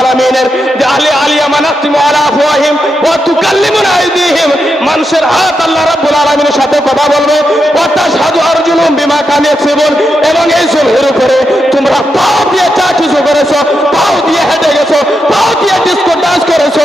আলামিনের যে আলি আলিয়া মানাতিমু আলা আফওয়াহিম, ওয়া তুকাল্লিমুনা আইদিহিম, মানুষের হাত আল্লাহ রাব্বুল আলামিনের সাথে কথা বলবে। ওয়া তাশহাদু আরজুলুহুম বিমা কানু সেবন এবং এই জমির উপরে তোমরা পাও দিয়ে চা কিছু করেছ, পাও দিয়ে হেঁটে গেছো, পাও দিয়ে ডিস্কো ডান্স করেছ।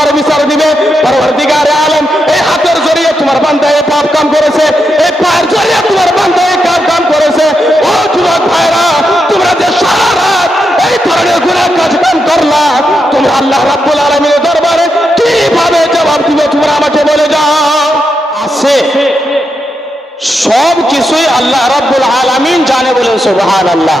আল্লাহ রাব্বুল আলামিন জানে বলেন, সুবহানাল্লাহ।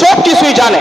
সব কিছুই জানে।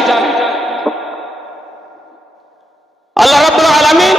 আল্লাহ রাব্বুল আলামিন,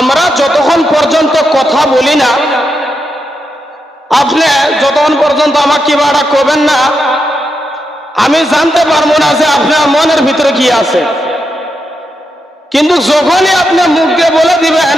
আমরা যতক্ষণ পর্যন্ত কথা বলি না, আপনি যতক্ষণ পর্যন্ত আমাকে কিবাটা করবেন না, আমি জানতে পারব না যে আপনার মনের ভিতরে কি আছে। কিন্তু যখনই আপনি মুখ দিয়ে বলে দিবেন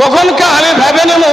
তখনকে আমি ভেবে নেব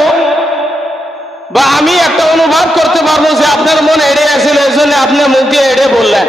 বা আমি একটা অনুভব করতে পারব যে আপনার মন এড়ে আসলে এই জন্য আপনি মুখ দিয়ে এড়ে বললেন।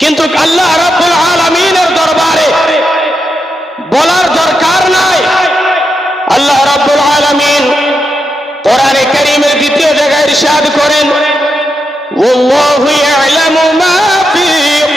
কিন্তু আল্লাহ রাব্বুল আলামিনের দরবারে বলার দরকার নাই। আল্লাহ রাব্বুল আলামিন কোরআনে কারীমের দ্বিতীয় জায়গায় ইরশাদ করেন, ওয়াল্লাহু ইয়ালামু মা ফি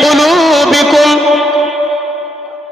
কুলুবিকুম।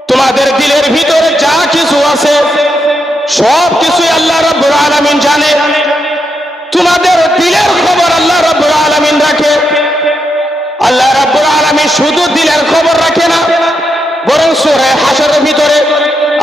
তোমাদের দিলের ভিতরে যা কিছু আছে সব কিছুই আল্লাহ রাব্বুল আলামিন জানে। তোমাদের দিলের খবর আল্লাহ রাব্বুল আলামিন রাখে। আল্লাহ রাব্বুল আলামিন শুধু দিলের খবর রাখে না, বরং সূরা হাশরের ভিতরে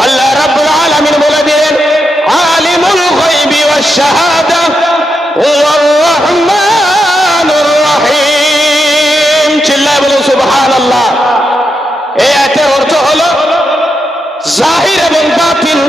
আল্লাহ রাব্বুল আলামিন বলে দিলেন, আলিমুল শাহাদা চিল্লায় সুবহানাল্লাহ। এই আয়াতের অর্থ হলো, জাহির এবং বাতিল,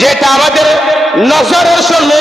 যেটা আমাদের নজরের আছে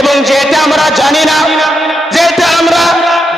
এবং যেটা আমরা জানি না, যেটা আমরা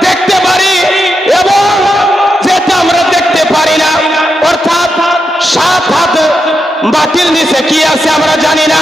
দেখতে পারি এবং যেটা আমরা দেখতে পারি না, অর্থাৎ সাত হাত বাতিল নিচে কি আছে আমরা জানি না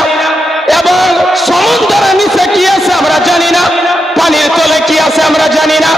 এবং সমুদ্রের নিচে কি আছে আমরা জানি না, পানির তলে কি আছে আমরা জানি না,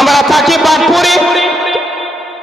আমরা থাকি বাটপুরি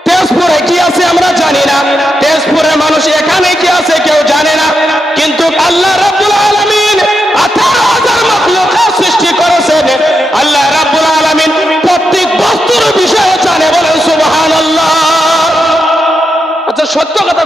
তেজপুরে কি আছে আমরা জানি না, তেজপুরের মানুষ এখানে কি আছে কেউ জানে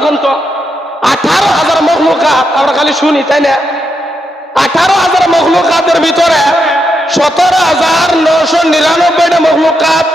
সত্য কথা কোন তো আঠারো হাজার মখলুকাত আমরা খালি শুনি, তাই না? আঠারো হাজার মখলুকাতের ভিতরে সতেরো হাজার নশো নিরানব্বইটা মখলুকাত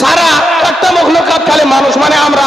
সারা একটা মখলুকাত খালি মানুষ মানে আমরা।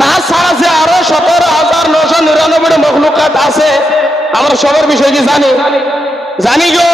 তাছাড়া যে আরও সতেরো হাজার নশো নিরানব্বইটা মখলুকাত আছে, আমরা সবার বিষয় কি জানি? জানি গো,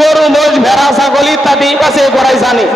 গরু মোষ ভেড়া, ছাগল ইত্যাদি আছে করাই জানি।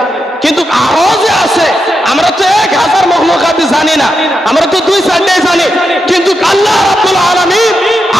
কিন্তু আরও যে আছে, আমরা তো এক হাজার মখলুকাত জানি না। আমরা তো দুই চারটাই জানি। কিন্তু আল্লাহ রাব্বুল আলামিন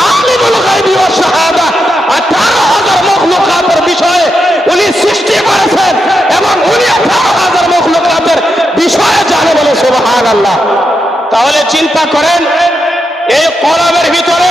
আলিমুল গায়বি ওয়াশ শাহাদা 18000 মখলুকাতের বিষয়ে উনি সৃষ্টি করেছেন এবং উনি 18000 মখলুকাতের বিষয়ে বলে তাহলে চিন্তা করেন, এই কলমের ভিতরে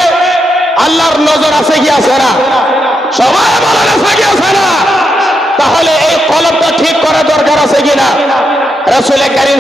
আল্লাহর নজর আছে কি না? সবাই বলেন আছে কি না? তাহলে কলমটা ঠিক করা দরকার আছে কিনা? রাসূল করিম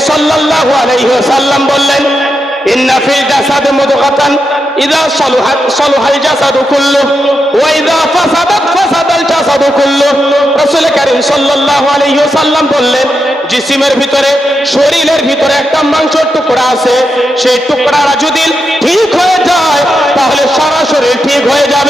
আলাইহি ওয়াসাল্লাম বললেন, জিসিমের ভিতরে, শরীরের ভিতরে একটা মাংসের টুকরা আছে, সেই টুকরাটা যদি ঠিক হয়ে যায়, তাহলে সারা শরীর ঠিক হয়ে যাবে।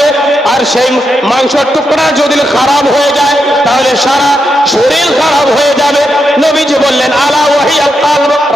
আর সেই মাংসের টুকরা যদি খারাপ হয়ে যায়, তাহলে সারা শরীর খারাপ হয়ে যাবে। নবীজি বললেন, আলা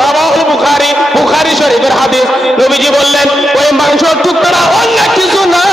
রাওয়াহুল বুখারী বুখারী শরীফের হাদিস। নবীজি বললেন, ওই মাংসের টুকরা অন্য কিছু না,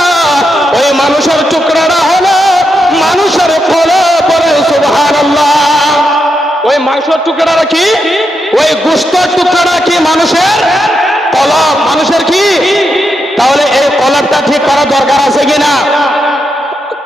ওই মানুষের টুকরাটা হলো মানুষের কলব বলে সুবহানাল্লাহ। ওই মাংসের টুকরাটা কি? ওই গুস্তর টুকরাটা কি মানুষের? কলব। মানুষের কি? তাহলে এই কলবটা ঠিক করা দরকার আছে কিনা?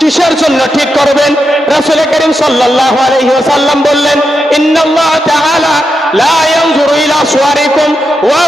কিসের জন্য ঠিক করবেন? রাসূল করিম সাল্লাল্লাহু আলাইহি ওয়াসাল্লাম বললেন, ইন্নাল্লাহ তাআলা লা ইয়ানজুরু ইলা সুওয়ারিকুম ওয়া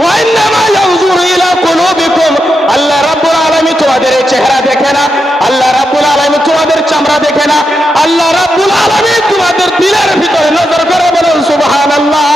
ওয়া ইন্নামা ইয়ানজুরু ইলা কুলুবিকুম। আল্লাহ রাব্বুল আলামিন তোমাদের চেহারা দেখে না, আল্লাহ রাব্বুল আলামিন তোমাদের চামড়া দেখে না, আল্লাহ রাব্বুল আলামিন তোমাদের দিলের ভিতরে নজর করে বলেন, সুবহানাল্লাহ।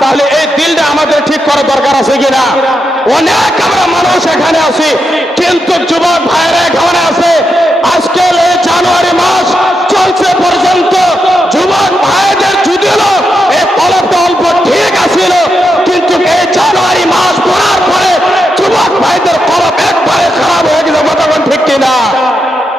তাহলে এই দিলটা আমাদের ঠিক করার দরকার আছে কিনা? অনেক আমরা মানুষ এখানে আছি, কিন্তু যুবক ভাইরা এখানে আছে আজকে এই জানুয়ারি মাস চলছে পর্যন্ত যুবক ভাইদের যদিও এই তলবটা অল্প ঠিক আছিল কিন্তু এই জানুয়ারি মাস পড়ার পরে যুবক ভাইদের কলব একবারে খারাপ হয়ে গেছে কতক্ষণ ঠিক কিনা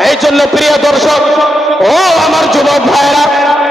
এই জন্য প্রিয় দর্শক, ও আমার যুবক ভাইরা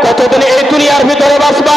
কতদিন এই দুনিয়ার ভিতরে বাসবা?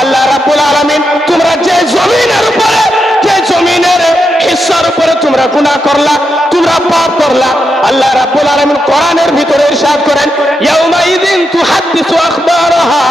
আল্লাহ রাব্বুল আলামিন, তোমরা যে জমিনের উপরে, যে জমিনের হিস্সার উপরে তোমরা গুনাহ করলা, তোমরা পাপ করলা, আল্লাহ রাব্বুল আলামিন কোরআনের ভিতরে ইরশাদ করেন, ইয়াউমাইদিন তুহাদ্দিসু আখবারাহা,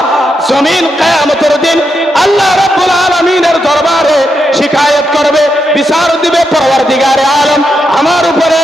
জমিন কিয়ামতের দিন আল্লাহ রাব্বুল আলামিনের দরবারে শিকায়ত করবে, বিচার দিবে পরওয়ারদিগারে আলম, আমার উপরে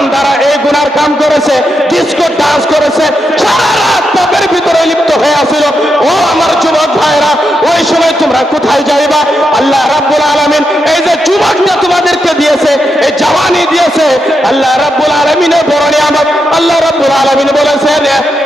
তোমার বান্দারা এই গুনার কাম করেছে ডিস্কো ডান্স করেছে, সারা রাত পাপের ভিতরে লিপ্ত হয়ে আছিল ও আমার যুবক ভাইরা ওই সময় তোমরা কোথায় যাইবা? আল্লাহ রাব্বুল আলামিন এই যে যুবকটা তোমাদেরকে দিয়েছে, এই জওয়ানি দিয়েছে। আল্লাহ রাব্বুল আলামিনের বড় নিয়ামত আল্লাহ রাব্বুল আলামিন বলেছেন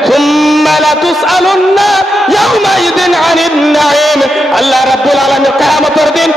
সুম্মা লা তুসআলুন্না ইয়াউমাইদিন আনিন নাঈম। আল্লাহ রাব্বুল আলামিন কিয়ামতের দিন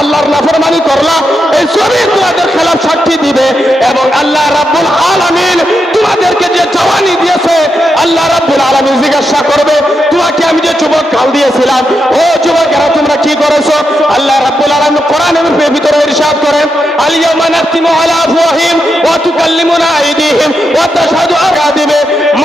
আল্লাহর নাফরমানি করলা, এই সবই তোমাদের খেলাফ সাক্ষী দিবে এবং আল্লাহ রাব্বুল আলামিন তোমাদেরকে যে জওয়ানি দিয়েছে, আল্লাহ রাব্বুল আলামিন জিজ্ঞাসা করবে, তোমাকে আমি যে যুবক কাল দিয়েছিলাম, ও যুবকেরা, তোমরা কি করেছ? আল্লাহ রাব্বুল আলামিন কোরআনের ভিতরে ইরশাদ করেন আলিয়ামা নাখতিমু আলা আফওয়াহিম ওয়া তুকাল্লিমুনা আইদিহিম ওয়া তাশহাদু আরাদিবে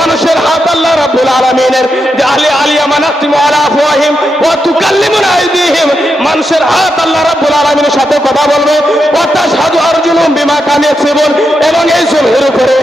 মানুষের হাত আল্লাহ রাব্বুল আলামিনের যে আলি আলিয়া নাখতিমু আলা আফওয়াহিম ওয়া তুকাল্লিমুনা আইদিহিম, মানুষের হাত আল্লাহ রাব্বুল আলামিনের সাথে কথা বলবে। ওয়া তাশহাদু আরজুলুম বিমা কানু ইয়াকসিবুন এবং এই জমির উপরে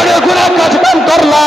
এই ধরনের গুণের কাজ কাম করলা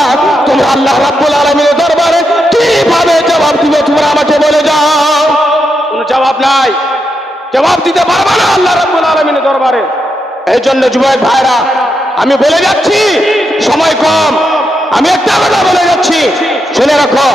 তোমরা আল্লাহ রাব্বুল আলামিনের দরবারে কিভাবে জবাব দিবে তোমরা আমাকে বলে যাও কোনো জবাব নাই জবাব দিতে পারবে না আল্লাহ রাব্বুল আলামিনের দরবারে এই জন্য যুবক ভাইরা আমি বলে যাচ্ছি সময় কম আমি একটা কথা বলে যাচ্ছি শুনে রাখো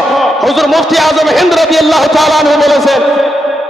হুজুর মুফতি আজম হিন্দ রাদিয়াল্লাহু তাআলা আনহু বলেছেন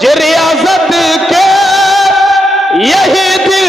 যে রিয়াজত কে यही दिल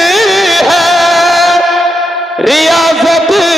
है रियाजत के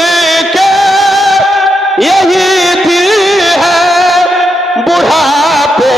यही दिल है बुढ़ापे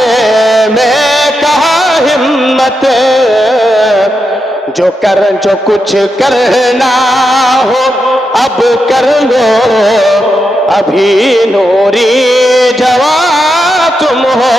में कहा हिम्मत, जो कर, जो कुछ करना हो, अब कर लो। अभी नूरी जवा तुम हो,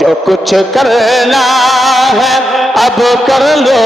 जो कुछ करना है, अब कर लो।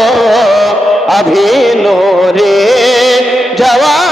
अभी नूरे जवा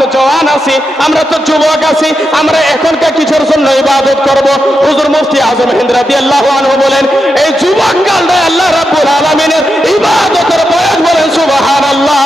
তো জওয়ান আছি, আমরা তো যুবক আছি, আমরা এখনকার কিছুর জন্য ইবাদত করব। হুজুর মুফতি আজম হিন্দ রাদিয়াল্লাহু আনহু বলেন, এই যুবক কালটা আল্লাহ রাব্বুল আলামিনের ইবাদতের বয়স বলেন, সুবহানাল্লাহ।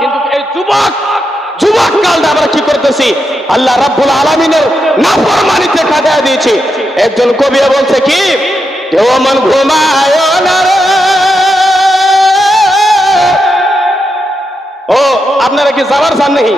কিন্তু এই যুবক যুবক কালটা আমরা কি করতেছি? আল্লাহ রাব্বুল আলামিনের নাফরমানিতে কাটায় দিয়েছি। একজন কবি বলছে কি ও মন ঘুমায় না রে। ও, আপনারা কি যাবার চান নাকি?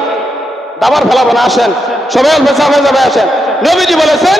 দাবার ফেলাবো না আসেন। সবাই অল্প চাপে যাবে আসেন। নবীজি বলেছেন,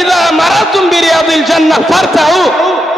ইদা মারাতুম বিরিয়াদুল জান্নাহ ফারতাউ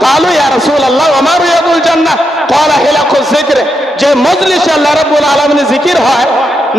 কালু, ইয়া রাসূলুল্লাহ ওমা রিয়াদুল জান্নাহ? ক্বালা হিলাকুল যিকর। যে মজলিসে আল্লাহ রাব্বুল আলামিনের জিকির হয়,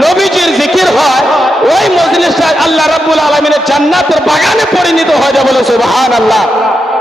নবীজির জিকির হয়, ওই মজলিসটা আল্লাহ রাব্বুল আলামিনের জান্নাতের বাগানে পরিণত হয়ে যাবে বলে সুবহানাল্লাহ।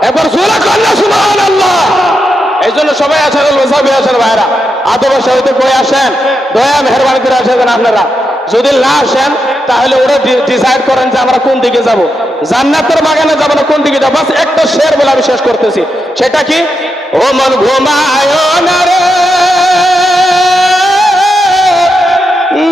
এবার সুরা কন্যা, সুবহানাল্লাহ। এই জন্য সবাই আছেন সবাই আছেন ভাইরা আদবের সহিত কই আসেন? দয়া, মেহরবানি করে আপনারা। যদি না আসেন, তাহলে ওরা ডিসাইড করেন যে আমরা কোন দিকে যাব। জান্নাতের বাগানে যাব না, কোন দিকে যাব? বাস একটা শের বলে আমি শেষ করতেছি। সেটা কি? ও মন ঘুমায়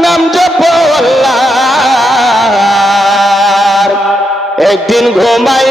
নাম জপ একদিন ঘুমাইবারে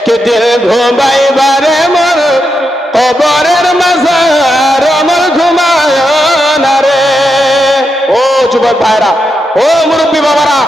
একদিন ঘুমাইবারে মর কবরের মাঝার আমার ঘুমায় রে। ও যুবক ভাইরা, ও মুরব্বী বাবারা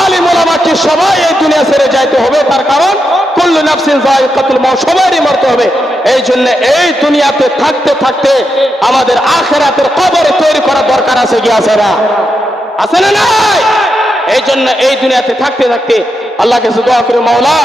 আলিম ওলামাকে সবাই এই দুনিয়া ছেড়ে যাইতে হবে? তার কারণ কুল্লু নাফসিন যায়িকাতুল মাউত সবারই মরতে হবে। এই জন্য এই দুনিয়াতে থাকতে থাকতে আমাদের আখেরাতের কবর তৈরি করা দরকার আছে কি আছে আছে না নাই? এই জন্য এই দুনিয়াতে থাকতে থাকতে আল্লাহ কাছে দোয়া করে মাওলা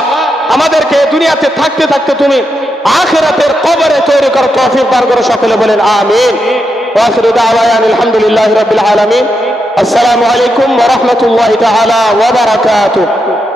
আমাদেরকে দুনিয়াতে থাকতে থাকতে তুমি আখেরাতের কবরে তৈরি করো তৌফিক দান করো, সকলে বলেন আমিন। ওয়াখিরু দাওয়ানা الحمد لله رب আসসালামু আলাইকুম عليكم রাহমাতুল্লাহি الله ওয়া বারাকাতুহু।